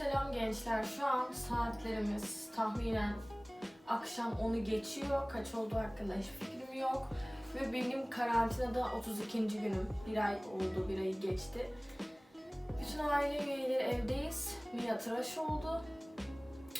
Selam gençler. Şu an saatlerimiz tahminen akşam 10'u geçiyor. Kaç olduğu hakkında hiçbir fikrim yok. Ve benim karantinada 32. günüm. Bir ay oldu, bir ayı geçti. Bütün aile üyeleri evdeyiz. Mia tıraş oldu.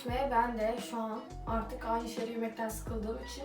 Ve ben de şu an artık aynı şeyleri yemekten sıkıldığım için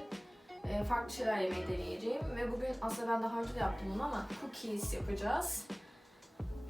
e, farklı şeyler yemeyi deneyeceğim. Ve bugün aslında ben daha önce de yaptım bunu ama cookies yapacağız.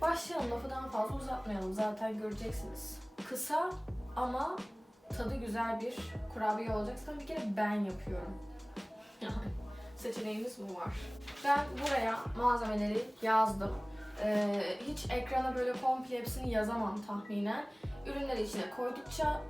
Başlayalım lafı daha fazla uzatmayalım zaten göreceksiniz. Kısa ama tadı güzel bir kurabiye olacak. Zaten bir kere ben yapıyorum. Seçeneğimiz bu var. Ben buraya malzemeleri yazdım. Ee, hiç ekrana böyle komple hepsini yazamam tahminen. Ürünleri içine koydukça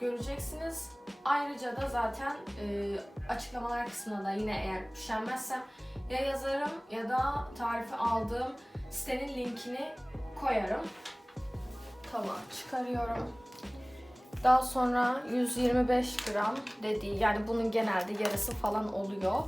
göreceksiniz. Ayrıca da zaten e, açıklamalar kısmına da yine eğer üşenmezsem ya yazarım ya da tarifi aldığım sitenin linkini koyarım. Tamam çıkarıyorum. Daha sonra 125 gram dediği yani bunun genelde yarısı falan oluyor.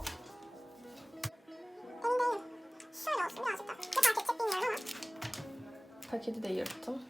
Şöyle olsun birazcık da. Ne fark edecek bilmiyorum ama. Paketi de yırttım.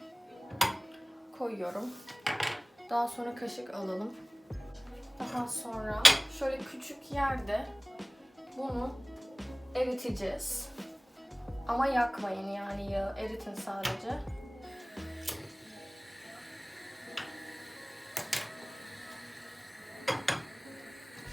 Koyuyorum. Daha sonra kaşık alalım. Daha sonra şöyle küçük yerde bunu eriteceğiz. Ama yakmayın yani yağı eritin sadece.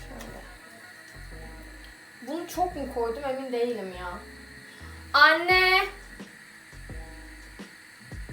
Şöyle. Bunu çok mu koydum emin değilim ya. Anne!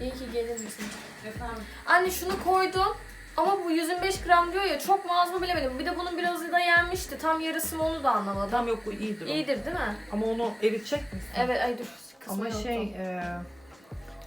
İyi ki gelir misin? Efendim? Anne şunu koydum. Ama bu 125 gram diyor ya çok mu az mı bilemedim. Bir de bunun birazı da yenmişti. Tam yarısı mı onu da anlamadım. Adam yok bu iyidir o. İyidir değil mi? Ama onu eritecek misin? Evet ay dur. Ama şey unuttum. e,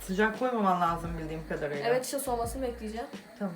sıcak koymaman lazım bildiğim kadarıyla. Evet işte soğumasını bekleyeceğim. Tamam.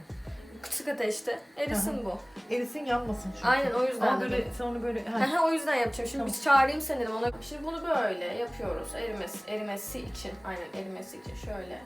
Kısık ateşte. Erisin bu. Erisin yanmasın çünkü. Aynen o yüzden Ama böyle dedim. sen onu böyle ha, o yüzden yapacağım. Şimdi biz çağırayım seni dedim ona. Şimdi bunu böyle yapıyoruz. Erimesi, erimesi için. Aynen erimesi için şöyle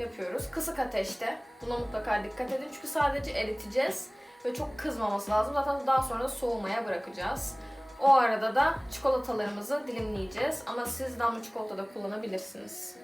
yapıyoruz. Kısık ateşte. Buna mutlaka dikkat edin. Çünkü sadece eriteceğiz. Ve çok kızmaması lazım. Zaten daha sonra da soğumaya bırakacağız. O arada da çikolatalarımızı dilimleyeceğiz. Ama siz damla çikolata da kullanabilirsiniz.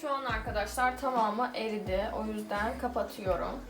Şu an arkadaşlar tamamı eridi. O yüzden kapatıyorum.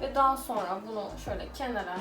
Ve daha sonra bunu şöyle kenara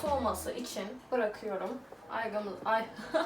soğuması için bırakıyorum. Aygamız ay.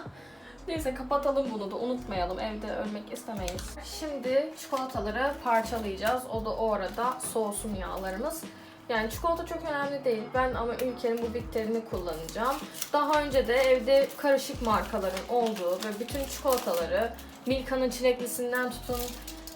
Neyse kapatalım bunu da unutmayalım. Evde ölmek istemeyiz. Şimdi çikolataları parçalayacağız. O da o arada soğusun yağlarımız. Yani çikolata çok önemli değil. Ben ama ülkenin bu bitterini kullanacağım. Daha önce de evde karışık markaların olduğu ve bütün çikolataları Milka'nın çileklisinden tutun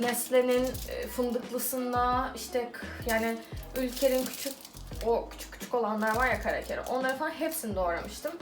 Nestle'nin e, fındıklısında işte yani ülkenin küçük o küçük küçük olanlar var ya karakere onları falan hepsini doğramıştım.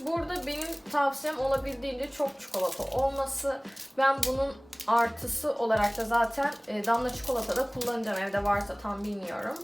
Burada benim tavsiyem olabildiğince çok çikolata olması. Ben bunun artısı olarak da zaten e, damla çikolata da kullanacağım evde varsa tam bilmiyorum.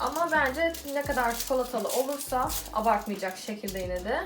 Ama bence ne kadar çikolatalı olursa abartmayacak şekilde yine de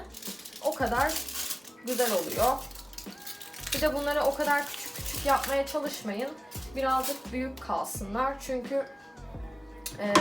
o kadar güzel oluyor. Bir de bunları o kadar yapmaya çalışmayın. Birazcık büyük kalsınlar çünkü e,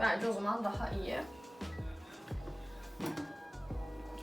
bence o zaman daha iyi.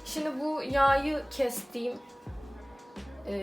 Şimdi bu yağı kestiğim e,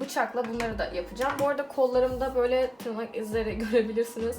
bıçakla bunları da yapacağım. Bu arada kollarımda böyle tırnak izleri görebilirsiniz.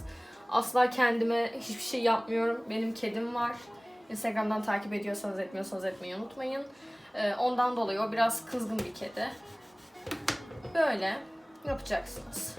Asla kendime hiçbir şey yapmıyorum. Benim kedim var. Instagram'dan takip ediyorsanız etmiyorsanız etmeyi unutmayın. E, ondan dolayı o biraz kızgın bir kedi. Böyle yapacaksınız.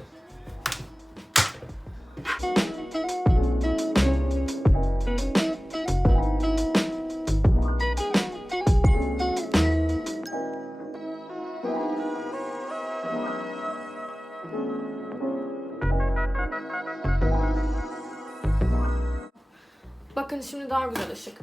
Bakın şimdi daha güzel ışık.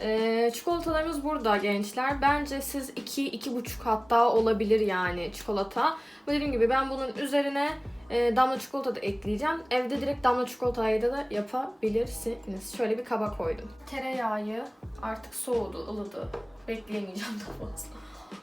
Ee, çikolatalarımız burada gençler. Bence siz 2 iki, 2,5 hatta olabilir yani çikolata. Ve dediğim gibi ben bunun üzerine e, damla çikolata da ekleyeceğim. Evde direkt damla çikolatayı da, yapabilirsiniz. Şöyle bir kaba koydum. Tereyağı artık soğudu, ılıdı. Bekleyemeyeceğim daha fazla.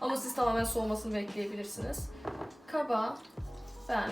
Ama siz tamamen soğumasını bekleyebilirsiniz. Kaba ben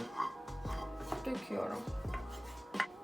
döküyorum.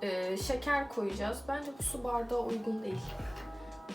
e, şeker koyacağız. Bence bu su bardağı uygun değil.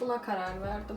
Buna karar verdim.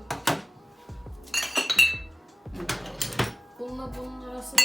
Bununla bunun arasında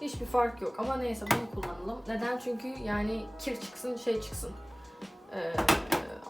hiçbir fark yok ama neyse bunu kullanalım. Neden? Çünkü yani kir çıksın şey çıksın. Ee,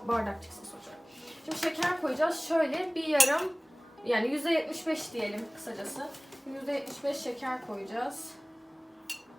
bardak çıksın sonuçta. Şimdi şeker koyacağız. Şöyle bir yarım yani %75 diyelim kısacası. %75 şeker koyacağız.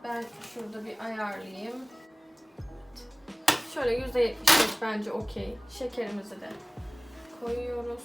Ben şurada bir ayarlayayım. Şöyle %75 bence okey. Şekerimizi de koyuyoruz.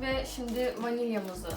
Ve şimdi vanilyamızı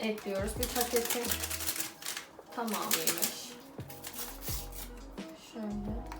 ekliyoruz. Bir paketin tamamıymış. Şöyle.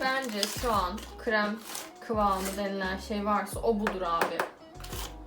Bence şu an krem kıvamı denilen şey varsa o budur abi.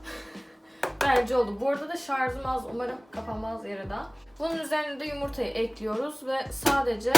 Bence oldu. Bu arada da şarjım az. Umarım kapanmaz yarıda. Bunun üzerine de yumurtayı ekliyoruz ve sadece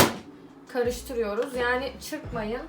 karıştırıyoruz. Yani çırpmayın.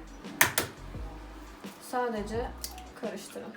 Sadece karıştırın.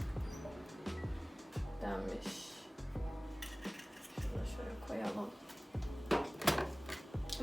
Denmiş. Şunu şöyle koyalım.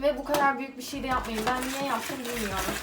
Ve bu kadar büyük bir şey de yapmayın. Ben niye yaptım bilmiyorum.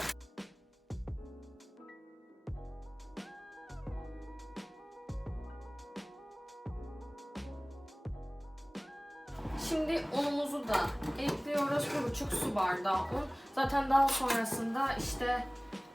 Şimdi unumuzu da ekliyoruz. Bir buçuk su bardağı un. Zaten daha sonrasında işte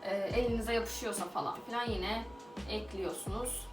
e, elinize yapışıyorsa falan filan yine ekliyorsunuz.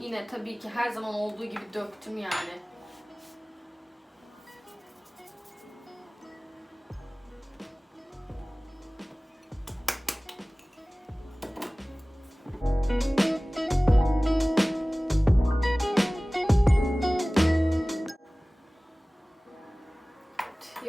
Yine tabii ki her zaman olduğu gibi döktüm yani.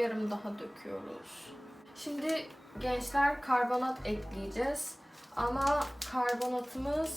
Yarım daha döküyoruz. Şimdi gençler karbonat ekleyeceğiz. Ama karbonatımız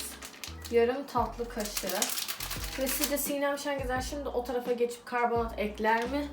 yarım tatlı kaşığı. Ve sizce Sinem Şengezer şimdi o tarafa geçip karbonat ekler mi?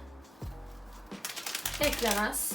Eklemez.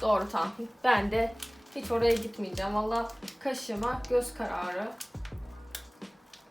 Doğru tahmin. Ben de hiç oraya gitmeyeceğim. Valla kaşığıma göz kararı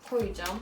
koyacağım.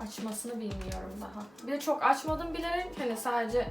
Açmasını bilmiyorum daha. Bir de çok açmadım bilerek hani sadece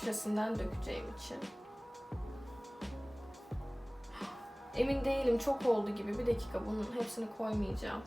köşesinden dökeceğim için. Emin değilim çok oldu gibi. Bir dakika bunun hepsini koymayacağım.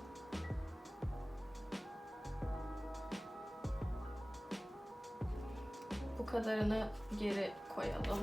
Bu kadarını geri koyalım.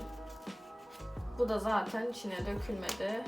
Bu da zaten içine dökülmedi.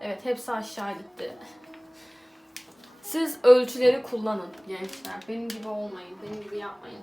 Evet hepsi aşağı gitti. Siz ölçüleri kullanın gençler. Benim gibi olmayın. Benim gibi yapmayın.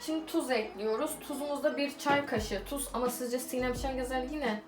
Şimdi tuz ekliyoruz. Tuzumuzda bir çay kaşığı tuz. Ama sizce Sinem Şengezer yine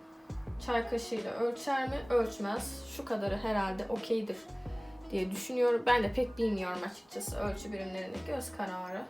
çay kaşığıyla ölçer mi? Ölçmez. Şu kadarı herhalde okeydir diye düşünüyorum. Ben de pek bilmiyorum açıkçası ölçü birimlerini. Göz kararı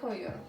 koyuyorum.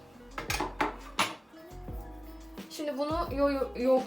Şimdi bunu yo yo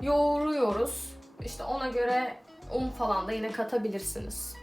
yoğuruyoruz. İşte ona göre un falan da yine katabilirsiniz.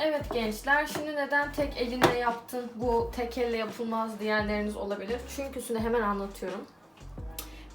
Evet gençler şimdi neden tek elinle yaptın bu tek elle yapılmaz diyenleriniz olabilir. Çünküsünü hemen anlatıyorum.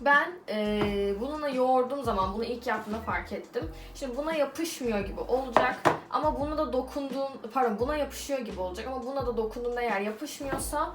Ben eee bununla yoğurduğum zaman bunu ilk yaptığımda fark ettim. Şimdi buna yapışmıyor gibi olacak ama bunu da dokunduğum pardon buna yapışıyor gibi olacak ama buna da dokunduğumda eğer yapışmıyorsa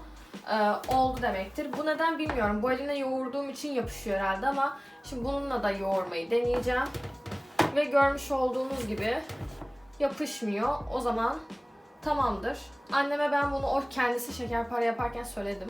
eee, oldu demektir. Bu neden bilmiyorum. Bu eline yoğurduğum için yapışıyor herhalde ama şimdi bununla da yoğurmayı deneyeceğim. Ve görmüş olduğunuz gibi yapışmıyor. O zaman tamamdır. Anneme ben bunu o kendisi şekerpare yaparken söyledim.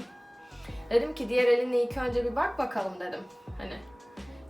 Dedim ki diğer elinle ilk önce bir bak bakalım dedim. Hani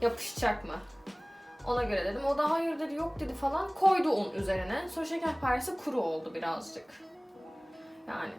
yapışacak mı? Ona göre dedim. O da hayır dedi yok dedi falan. Koydu un üzerine. Sonra şekerparesi kuru oldu birazcık. Yani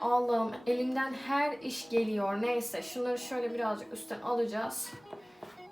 Allah'ım elimden her iş geliyor. Neyse şunları şöyle birazcık üstten alacağız.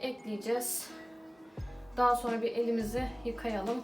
Ekleyeceğiz. Daha sonra bir elimizi yıkayalım.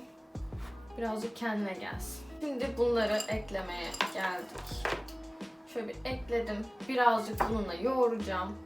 Birazcık kendine gelsin. Şimdi bunları eklemeye geldik. Şöyle bir ekledim. Birazcık bununla yoğuracağım.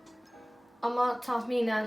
Ama tahminen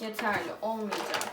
yeterli olmayacak.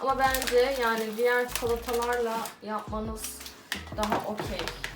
Ama bence yani diğer salatalarla yapmanız daha okey.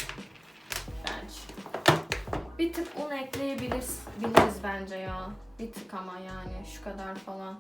Bir tık un ekleyebiliriz biliriz bence ya. Bir tık ama yani şu kadar falan.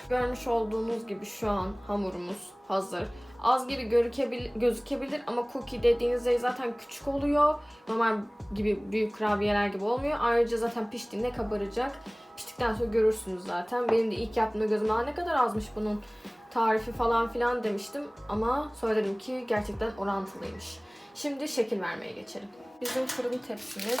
Görmüş olduğunuz gibi şu an hamurumuz hazır. Az gibi görükebil gözükebilir ama cookie dediğinizde zaten küçük oluyor. Normal gibi büyük kurabiyeler gibi olmuyor. Ayrıca zaten piştiğinde kabaracak. Piştikten sonra görürsünüz zaten. Benim de ilk yaptığımda gözüme "Aa, ne kadar azmış bunun tarifi falan filan demiştim. Ama sonra dedim ki gerçekten orantılıymış. Şimdi şekil vermeye geçelim. Bizim fırın tepsimiz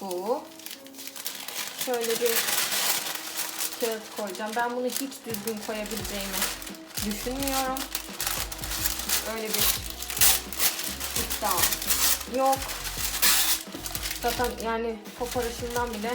bu. Şöyle bir kağıt koyacağım. Ben bunu hiç düzgün koyabileceğimi düşünmüyorum. Öyle bir iddia yok. Zaten yani koparışından bile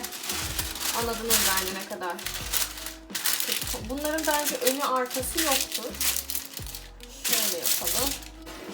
anladınız bence ne kadar. Bunların bence önü arkası yoktur. Şöyle yapalım.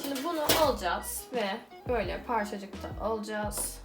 Şimdi bunu alacağız ve böyle parçacıkta alacağız.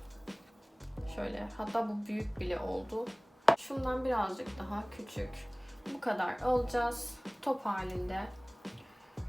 Şöyle hatta bu büyük bile oldu. Şundan birazcık daha küçük. Bu kadar alacağız. Top halinde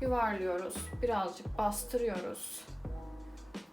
yuvarlıyoruz. Birazcık bastırıyoruz.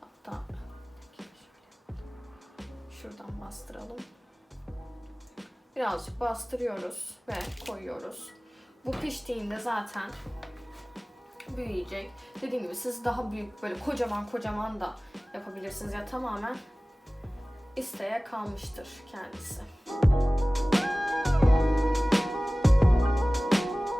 Hatta şuradan bastıralım. Birazcık bastırıyoruz ve koyuyoruz. Bu piştiğinde zaten büyüyecek. Dediğim gibi siz daha büyük böyle kocaman kocaman da yapabilirsiniz ya tamamen isteğe kalmıştır kendisi.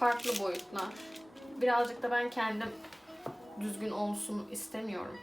Farklı boyutlar. Birazcık da ben kendim düzgün olsun istemiyorum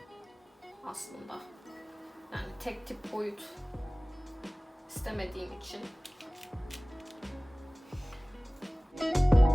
aslında. Yani tek tip boyut istemediğim için. Şimdi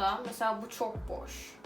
kalanları da mesela bu çok boş.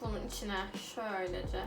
Bunun içine şöylece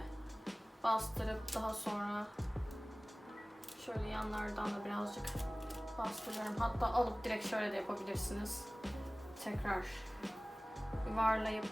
bastırıp daha sonra şöyle yanlardan da birazcık bastırıyorum. Hatta alıp direkt şöyle de yapabilirsiniz. Tekrar yuvarlayıp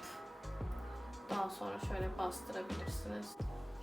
daha sonra şöyle bastırabilirsiniz.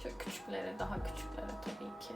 Şöyle küçüklere, daha küçüklere tabii ki.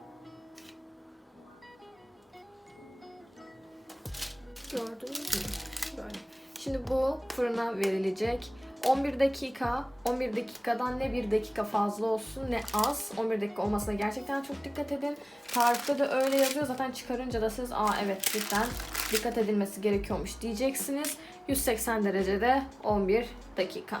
Şimdi bu fırına verilecek. 11 dakika, 11 dakikadan ne 1 dakika fazla olsun ne az. 11 dakika olmasına gerçekten çok dikkat edin. Tarifte de öyle yazıyor. Zaten çıkarınca da siz aa evet cidden dikkat edilmesi gerekiyormuş diyeceksiniz. 180 derecede 11 dakika.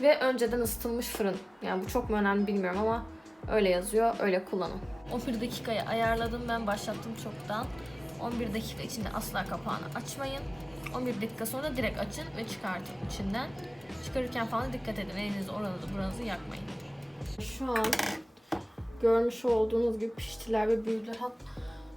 Ve önceden ısıtılmış fırın. Yani bu çok mu önemli bilmiyorum ama öyle yazıyor. Öyle kullanın. 11 dakikaya ayarladım ben başlattım çoktan. 11 dakika içinde asla kapağını açmayın. 11 dakika sonra direkt açın ve çıkartın içinden. Çıkarırken falan dikkat edin. Elinizi oranızı buranızı yakmayın. Şu an görmüş olduğunuz gibi piştiler ve büyüdüler. Hat-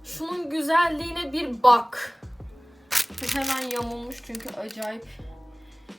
Şunun güzelliğine bir bak. Hemen yamulmuş çünkü acayip.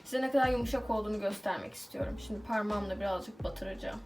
Size ne kadar yumuşak olduğunu göstermek istiyorum. Şimdi parmağımla birazcık batıracağım.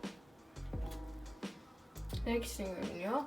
Hepsi görünüyor.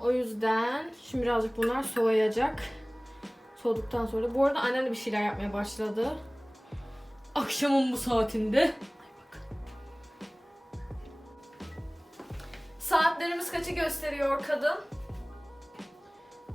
O yüzden şimdi birazcık bunlar soğuyacak. Soğuduktan sonra. Bu arada annem de bir şeyler yapmaya başladı. Akşamın bu saatinde. Saatlerimiz kaçı gösteriyor kadın?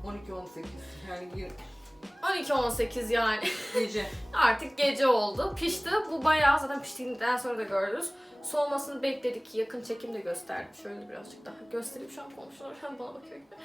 12-18 yani gir- 12-18 yani. gece. Artık gece oldu. Pişti. Bu bayağı zaten piştiğinden sonra da gördünüz. Soğumasını bekledik. Yakın çekimde gösterdim. Şöyle birazcık daha göstereyim. Şu an komşular hem bana bakıyor gibi.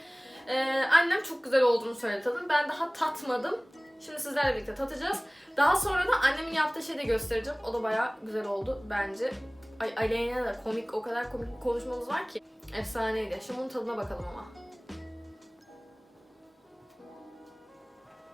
Ee, annem çok güzel olduğunu söyledi tadım. Ben daha tatmadım. Şimdi sizlerle birlikte tatacağız. Daha sonra da annemin yaptığı şeyi de göstereceğim. O da bayağı güzel oldu bence. Ay Aleyna da komik, o kadar komik bir konuşmamız var ki. Efsaneydi. Şimdi bunun tadına bakalım ama.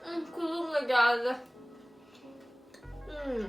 Hmm, kuzum da geldi. Hmm.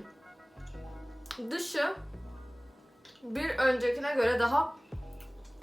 Dışı bir öncekine göre daha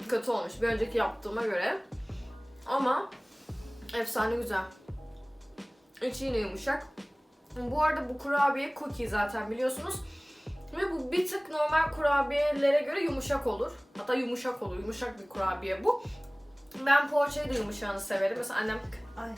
kötü olmuş. Bir önceki yaptığıma göre. Ama efsane güzel. İçi yine yumuşak. Bu arada bu kurabiye cookie zaten biliyorsunuz. Ve bu bir tık normal kurabiyelere göre yumuşak olur. Hatta yumuşak olur. Yumuşak bir kurabiye bu. Ben poğaçayı da yumuşağını severim. Mesela annem Ay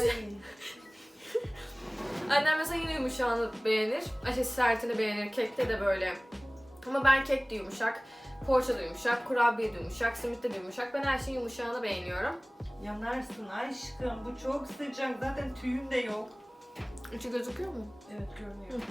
ay ay. Annem mesela yine yumuşağını beğenir. Ay şey sertini beğenir. Kekte de böyle. Ama ben kek de yumuşak. Poğaça da yumuşak. Kurabiye de yumuşak. Simit de yumuşak. Ben her şeyin yumuşağını beğeniyorum. Yanarsın aşkım bu çok sıcak zaten tüyüm de yok. İçi gözüküyor mu? Evet görünüyor.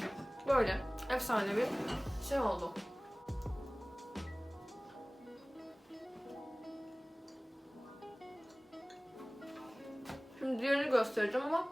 Böyle. Efsane bir şey oldu. Şimdi diğerini göstereceğim ama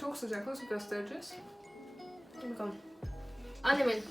çok sıcak. Nasıl göstereceğiz? Bakalım. Annemin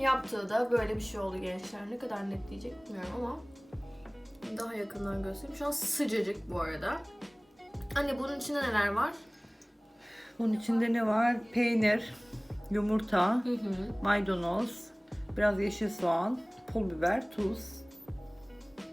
yaptığı da böyle bir şey oldu gençler. Ne kadar net diyecek bilmiyorum ama daha yakından göstereyim. Şu an sıcacık bu arada. Anne bunun içinde neler var? Bunun içinde ne var? Peynir, yumurta, Hı hı. maydanoz, biraz yeşil soğan, pul biber, tuz.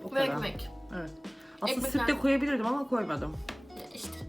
O Ve kadar. ekmek. Evet. Aslında Ekmekler- süt de koyabilirdim ama koymadım.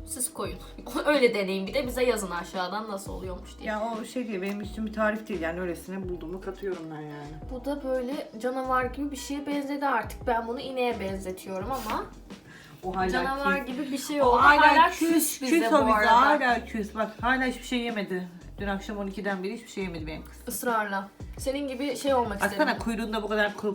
Siz koyun. Öyle deneyin bir de bize yazın aşağıdan nasıl oluyormuş diye. Ya o şey değil benim için bir tarif değil yani öylesine bulduğumu katıyorum ben yani. Bu da böyle canavar gibi bir şeye benzedi artık. Ben bunu ineğe benzetiyorum ama O hala canavar küs. gibi bir şey O oldu. hala, küs, küs, bize küs bu bize arada. hala küs. Bak hala hiçbir şey yemedi. Dün akşam 12'den beri hiçbir şey yemedi benim kız. Israrla. Senin gibi şey olmak istedim. Baksana kuyruğunda bu kadar kıl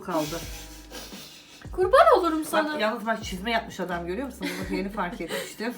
kaldı. Kurban olurum sana. Bak yalnız bak çizme yapmış adam görüyor musun? Bunu yeni fark etmiştim.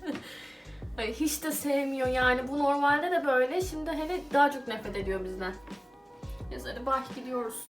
Ay, hiç de sevmiyor yani. Bu normalde de böyle. Şimdi hele daha çok nefret ediyor bizden. Hadi bak gidiyoruz.